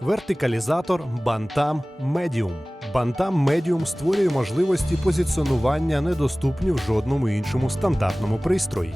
Вертикалізатор Bantam Medium. Bantam Medium створює можливості позиціонування, недоступні в жодному іншому стандартному пристрої.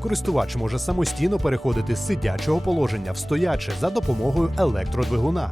Користувач може самостійно переходити з сидячого положення в стояче за допомогою електродвигуна.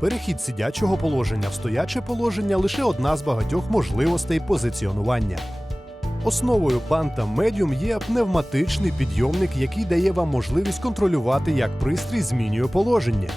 Перехід сидячого положення в стояче положення лише одна з багатьох можливостей позиціонування. Основою Bantam Medium є пневматичний підйомник, який дає вам можливість контролювати, як пристрій змінює положення.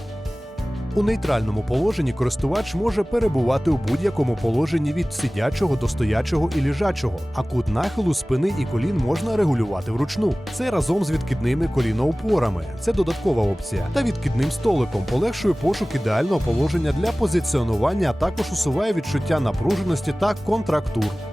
У нейтральному положенні користувач може перебувати у будь-якому положенні від сидячого до стоячого і лежачого, а кут нахилу спини і колін можна регулювати вручну. Це разом з відкидними коліноупорами. Це додаткова опція. Та відкидним столиком полегшує пошук ідеального положення для позиціонування, а також усуває відчуття напруженості та контрактур.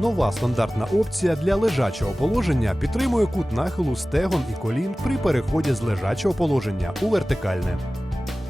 Нова стандартна опція для лежачого положення підтримує кут нахилу стегон і колін при переході з лежачого положення у вертикальне.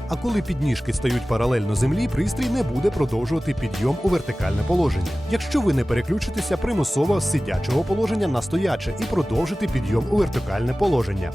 А коли підніжки стають паралельно землі, пристрій не буде продовжувати підйом у вертикальне положення. Якщо ви не переключитеся примусово з сидячого положення на стояче і продовжите підйом у вертикальне положення.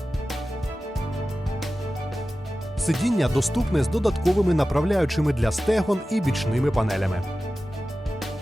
Сидіння доступне з додатковими направляючими для стегон і бічними панелями.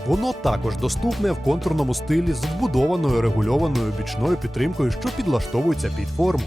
Воно також доступне в контурному стилі з вбудованою регульованою бічною підтримкою, що підлаштовується під форму.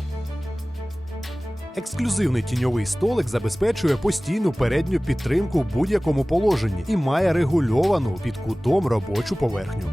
Ексклюзивний тіньовий столик забезпечує постійну передню підтримку в будь-якому положенні і має регульовану під кутом робочу поверхню.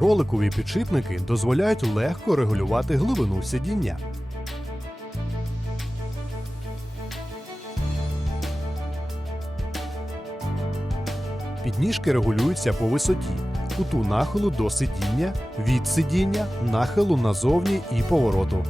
Роликові підшипники дозволяють легко регулювати глибину сидіння. Підніжки регулюються по висоті, куту нахилу до сидіння, від сидіння, нахилу назовні і повороту.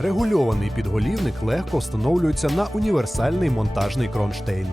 Регульований підголівник легко встановлюється на універсальний монтажний кронштейн.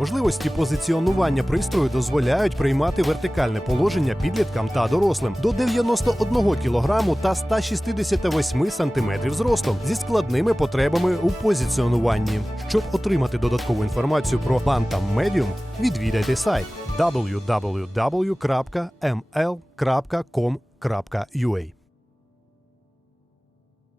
Можливості позиціонування пристрою дозволяють приймати вертикальне положення підліткам та дорослим до 91 кг та 168 см зростом зі складними потребами у позиціонуванні. Щоб отримати додаткову інформацію про Bantam Medium, відвідайте сайт www.ml.com.ua